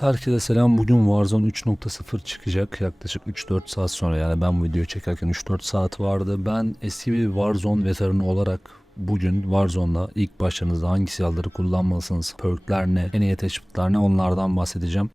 Herkese selam. Bugün Warzone 3.0 çıkacak. Yaklaşık 3-4 saat sonra yani ben bu videoyu çekerken 3-4 saat vardı. Ben eski bir Warzone veteranı olarak bugün Warzone'la ilk başlarınızda hangi silahları kullanmalısınız, perkler ne, en iyi attachment'lar ne onlardan bahsedeceğim.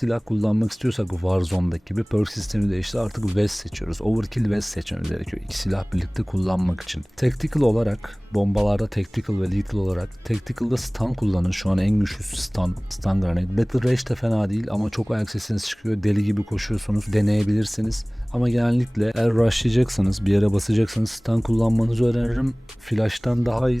Silah kullanmak istiyorsak Warzone'daki gibi perk sistemi değişti. Artık West seçiyoruz. Overkill West seçmemiz gerekiyor. İki silah birlikte kullanmak için. Tactical olarak bombalarda Tactical ve Lethal olarak Tactical'da stun kullanın. Şu an en güçlüsü stun. Stun grenade. Battle Rage de fena değil ama çok ayak sesiniz çıkıyor. Deli gibi koşuyorsunuz. Deneyebilirsiniz. Ama genellikle eğer rushlayacaksanız bir yere basacaksanız stun kullanmanızı öneririm. Flash'tan daha iyi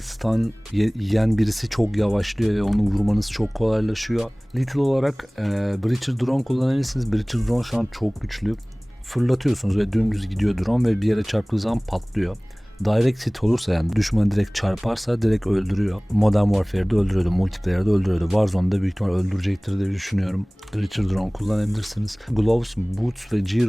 stun ye- yiyen birisi çok yavaşlıyor ve onu vurmanız çok kolaylaşıyor. Lethal olarak e, Breacher Drone kullanabilirsiniz. Breacher Drone şu an çok güçlü. Fırlatıyorsunuz ve dümdüz gidiyor drone ve bir yere çarptığı zaman patlıyor. Direct hit olursa yani düşman direkt çarparsa direkt öldürüyor. Modern Warfare'de öldürüyordu, multiplayer'de öldürüyordu. Warzone'da büyük ihtimal öldürecektir diye düşünüyorum. Breacher Drone kullanabilirsiniz. Gloves, Boots ve Gear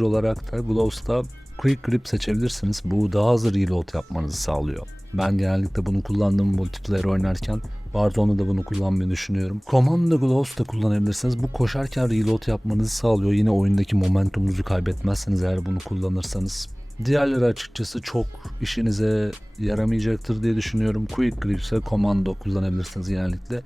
olarak da Gloves'ta Quick Grip seçebilirsiniz. Bu daha hızlı reload yapmanızı sağlıyor. Ben genellikle bunu kullandığım multiplayer oynarken Warzone'da da bunu kullanmayı düşünüyorum. Commando Gloves da kullanabilirsiniz. Bu koşarken reload yapmanızı sağlıyor. Yine oyundaki momentumunuzu kaybetmezseniz eğer bunu kullanırsanız. Diğerleri açıkçası çok işinize yaramayacaktır diye düşünüyorum. Quick Grip ise Commando kullanabilirsiniz genellikle.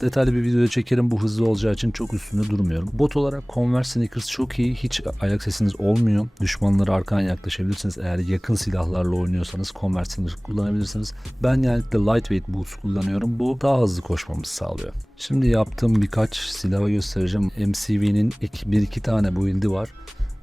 Detaylı bir video çekerim. Bu hızlı olacağı için çok üstünde durmuyorum. Bot olarak Converse Sneakers çok iyi. Hiç ayak sesiniz olmuyor. Düşmanlara arkadan yaklaşabilirsiniz. Eğer yakın silahlarla oynuyorsanız Converse Sneakers kullanabilirsiniz. Ben genellikle Lightweight Boots kullanıyorum. Bu daha hızlı koşmamızı sağlıyor. Şimdi yaptığım birkaç silahı göstereceğim. MCV'nin bir iki tane build'i var.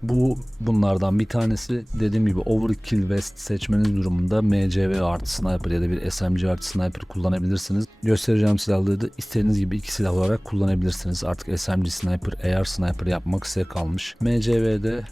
Bu bunlardan bir tanesi dediğim gibi Overkill West seçmeniz durumunda MCV artı sniper ya da bir SMG artı sniper kullanabilirsiniz. Göstereceğim silahları da istediğiniz gibi iki silah olarak kullanabilirsiniz. Artık SMG sniper, AR sniper yapmak size kalmış. MCV'de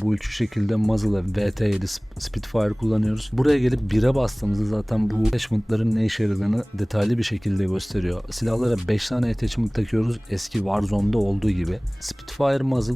bu üçü şekilde muzzle ve VT7 Spitfire kullanıyoruz. Buraya gelip 1'e bastığımızda zaten bu attachment'ların ne işe yaradığını detaylı bir şekilde gösteriyor. Silahlara 5 tane attachment takıyoruz eski Warzone'da olduğu gibi. Spitfire muzzle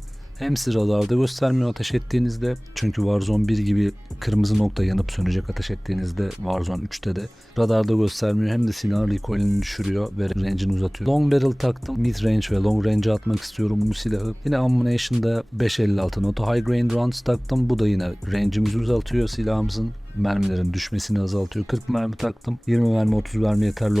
hem sizi radarda göstermiyor ateş ettiğinizde çünkü Warzone 1 gibi kırmızı nokta yanıp sönecek ateş ettiğinizde Warzone 3'te de radarda göstermiyor hem de silahın recoilini düşürüyor ve range'ini uzatıyor. Long barrel taktım. Mid range ve long range atmak istiyorum bu silahı. Yine ammunition'da 5.56 notu high grain rounds taktım. Bu da yine range'imizi uzatıyor silahımızın mermilerin düşmesini azaltıyor. 40 mermi taktım. 20 mermi 30 mermi yeterli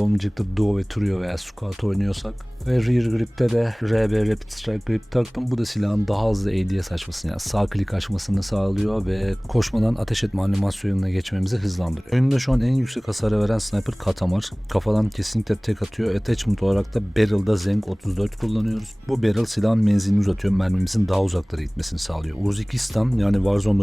olmayacaktır. Duo ve trio veya squat oynuyorsak. Ve rear grip'te de RB Rapid Strike Grip taktım. Bu da silahın daha hızlı ADS açmasını yani sağ klik açmasını sağlıyor ve koşmadan ateş etme animasyonuna geçmemizi hızlandırıyor. Oyunda şu an en yüksek hasarı veren sniper Katamar. Kafadan kesinlikle tek atıyor. Attachment olarak da Barrel'da Zenk 34 kullanıyoruz. Bu barrel silahın menzilini uzatıyor. Mermimizin daha uzaklara gitmesini sağlıyor. Uzbekistan yani Warzone'da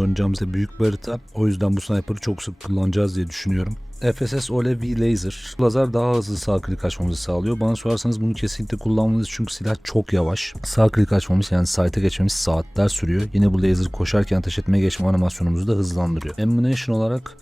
oynayacağımızda büyük bir. O yüzden bu sniper'ı çok sık kullanacağız diye düşünüyorum. FSS OLED V Laser. Lazer daha hızlı sağ klik açmamızı sağlıyor. Bana sorarsanız bunu kesinlikle kullanmalıyız çünkü silah çok yavaş. Sağ klik açmamız yani site'e geçmemiz saatler sürüyor. Yine bu laser koşarken ateş etmeye geçme animasyonumuzu da hızlandırıyor. Ammunition olarak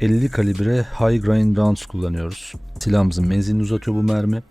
50 kalibre high grain rounds kullanıyoruz. Silahımızın menzilini uzatıyor bu mermi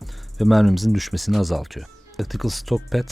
ve mermimizin düşmesini azaltıyor. Tactical Stock Pad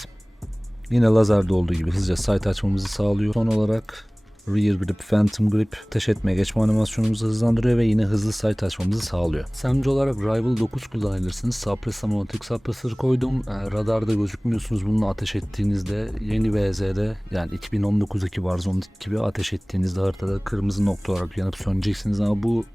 yine lazerde olduğu gibi hızlıca sight açmamızı sağlıyor. Son olarak Rear Grip, Phantom Grip ateş etmeye geçme animasyonumuzu hızlandırıyor ve yine hızlı sight açmamızı sağlıyor. SMG olarak Rival 9 kullanabilirsiniz. Suppressor, Monotic Suppressor koydum. E, radarda gözükmüyorsunuz bununla ateş ettiğinizde yeni VZ'de yani 2019'daki Warzone gibi ateş ettiğinizde haritada kırmızı nokta olarak yanıp söneceksiniz ama bu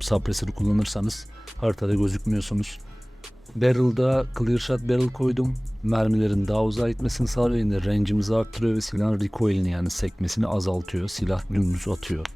suppressor'ı kullanırsanız haritada gözükmüyorsunuz. Barrel'da clear shot barrel koydum. Mermilerin daha uzağa gitmesini sağlıyor. Yine range'imizi arttırıyor ve silahın recoil'ini yani sekmesini azaltıyor. Silah dümdüz atıyor.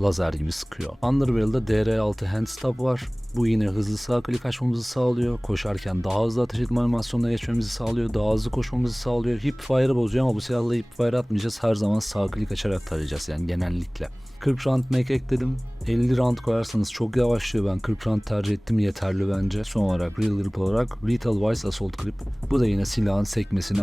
Lazer gibi sıkıyor. Underbarrel'da DR6 handstop var. Bu yine hızlı sağ klik açmamızı sağlıyor. Koşarken daha hızlı ateş etme animasyonuna geçmemizi sağlıyor. Daha hızlı koşmamızı sağlıyor. Hip fire'ı bozuyor ama bu silahla hip fire atmayacağız. Her zaman sağ klik açarak tarayacağız yani genellikle. 40 round make ekledim. 50 round koyarsanız çok yavaşlıyor. Ben 40 round tercih ettim yeterli bence. Son olarak real grip olarak Lethal Wise Assault Grip. Bu da yine silahın sekmesini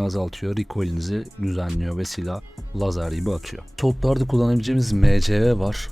azaltıyor. Recoil'inizi düzenliyor ve silah lazer gibi atıyor. Toplarda kullanabileceğimiz MCV var.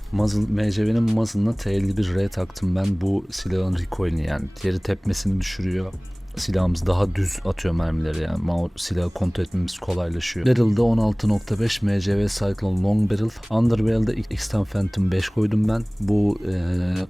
MCV'nin muzzle'ına T51R taktım ben. Bu silahın recoil'ini yani yeri tepmesini düşürüyor. silahımız daha düz atıyor mermileri yani mouse silahı kontrol etmemiz kolaylaşıyor. Barrel'da 16.5 MCV Cyclone Long Barrel. Underbarrel'da X-10 Phantom 5 koydum ben. Bu e,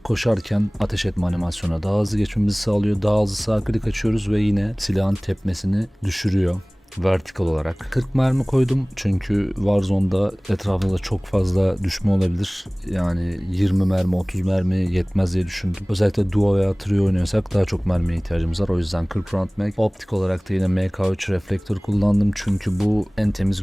koşarken ateş etme animasyona daha hızlı geçmemizi sağlıyor. Daha hızlı sağ klik açıyoruz ve yine silahın tepmesini düşürüyor vertikal olarak. 40 mermi koydum çünkü Warzone'da etrafında çok fazla düşme olabilir. Yani 20 mermi 30 mermi yetmez diye düşündüm. Özellikle duo veya trio oynuyorsak daha çok mermiye ihtiyacımız var. O yüzden 40 round mag. Optik olarak da yine MK3 reflektör kullandım çünkü bu en temiz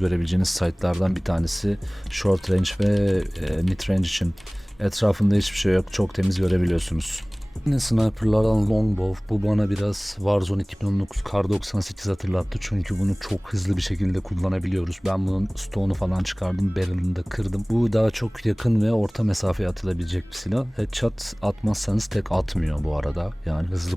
görebileceğiniz site'lardan bir tanesi. Short range ve e, mid range için. Etrafında hiçbir şey yok. Çok temiz görebiliyorsunuz. Yine sniperlardan longbow. Bu bana biraz Warzone 2019 Kar 98 hatırlattı. Çünkü bunu çok hızlı bir şekilde kullanabiliyoruz. Ben bunun stone'u falan çıkardım. Barrel'ını da kırdım. Bu daha çok yakın ve orta mesafeye atılabilecek bir silah. Headshot atmazsanız tek atmıyor bu arada. Yani hızlı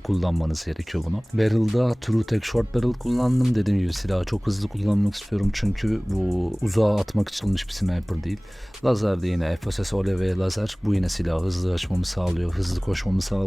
kullanmanız gerekiyor bunu. Barrel'da True Tech Short Barrel kullandım. Dediğim gibi silahı çok hızlı kullanmak istiyorum. Çünkü bu uzağa atmak için alınmış bir sniper değil. Lazer de yine FSS Oleve lazer. Bu yine silahı hızlı açmamı sağlıyor. Hızlı koşmamı sağlıyor.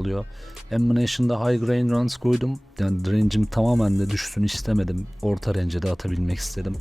Ammunition'da high grain runs koydum. Yani range'im tamamen de düşsün istemedim. Orta range'e de atabilmek istedim.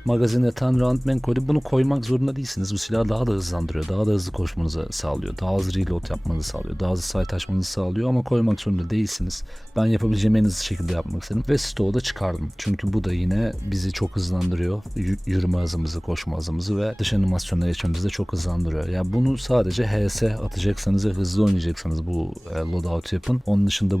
Magazine 10 round man koydum. Bunu koymak zorunda değilsiniz. Bu silah daha da hızlandırıyor. Daha da hızlı koşmanızı sağlıyor. Daha hızlı reload yapmanızı sağlıyor. Daha hızlı sight açmanızı sağlıyor ama koymak zorunda değilsiniz. Ben yapabileceğim en hızlı şekilde yapmak istedim. Ve stoğu da çıkardım. Çünkü bu da yine bizi çok hızlandırıyor. Y- yürüme hızımızı, koşma hızımızı ve dış animasyonlara geçmemizi de çok hızlandırıyor. Yani bunu sadece HS atacaksanız ve hızlı oynayacaksanız bu e, loadout yapın. Onun dışında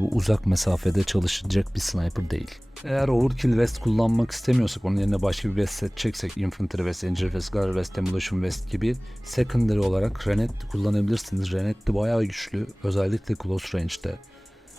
bu uzak mesafede çalışacak bir sniper değil. Eğer Overkill Vest kullanmak istemiyorsak onun yerine başka bir vest seçeceksek Infantry Vest, Engineer Vest, Guard Vest, Demolition Vest gibi secondary olarak Renetli kullanabilirsiniz. Renetli bayağı güçlü. Özellikle close range'de.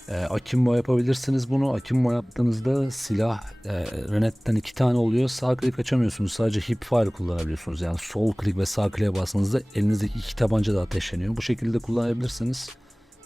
E, akimbo yapabilirsiniz bunu. Akimbo yaptığınızda silah e, Renet'ten iki tane oluyor. Sağ klik açamıyorsunuz. Sadece hip fire kullanabiliyorsunuz. Yani sol klik ve sağ kliğe bastığınızda elinizdeki iki tabanca da ateşleniyor. Bu şekilde kullanabilirsiniz.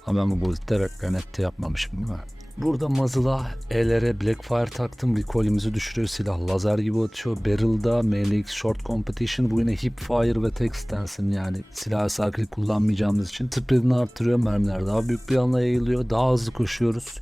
Ama ben bu bullet'te Renet'te yapmamışım değil mi? Burada muzzle'a E'lere Blackfire taktım. Recoil'imizi düşürüyor. Silah lazer gibi atıyor. Barrel'da MLX Short Competition. Bu yine hip fire ve tek stance'in yani silah sağ klik kullanmayacağımız için spreadini artırıyor. Mermiler daha büyük bir alana yayılıyor. Daha hızlı koşuyoruz.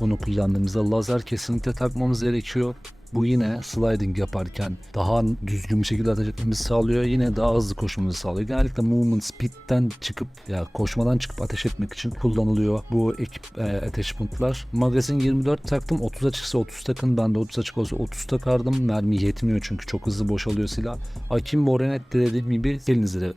Bunu kullandığımızda lazer kesinlikle takmamız gerekiyor. Bu yine sliding yaparken daha düzgün bir şekilde ateş etmemizi sağlıyor. Yine daha hızlı koşmamızı sağlıyor. Genellikle movement speed'den çıkıp ya koşmadan çıkıp ateş etmek için kullanılıyor bu ekip e, attachment'lar. Magazin 24 taktım. 30 açıksa 30 takın. Ben de 30 açık olsa 30 takardım. Mermi yetmiyor çünkü çok hızlı boşalıyor silah. Akimbo Renet'te dediğim gibi elinizde de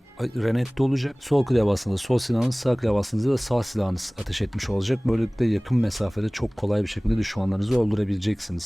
Renet'te olacak. Sol bastığınızda sol silahınız, sağ bastığınızda da sağ silahınız ateş etmiş olacak. Böylelikle yakın mesafede çok kolay bir şekilde düşmanlarınızı öldürebileceksiniz.